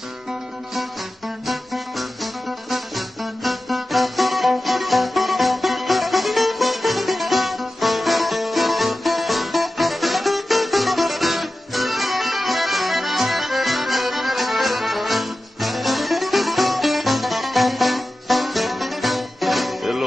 Θέλω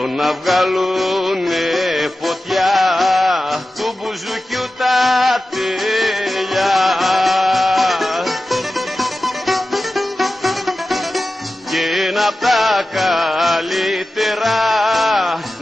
να βγάλουνε φωτιά του μπουζουκιού τα καλύτερα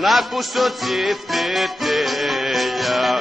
να ακούσω τσιφτετέλια.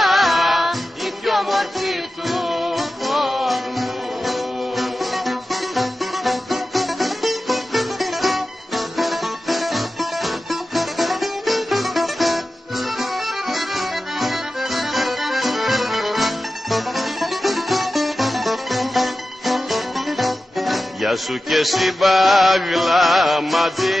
Γεια σου και εσύ μπάγλα μαζί.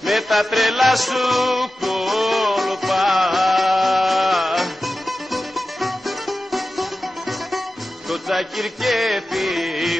Με τα τρελά σου κόλπα. Στο τσακυρκέφι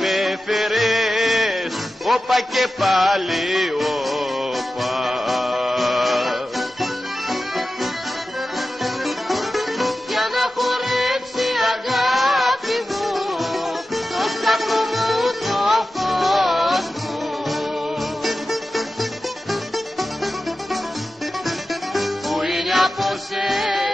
με φερές όπα και πάλι όπα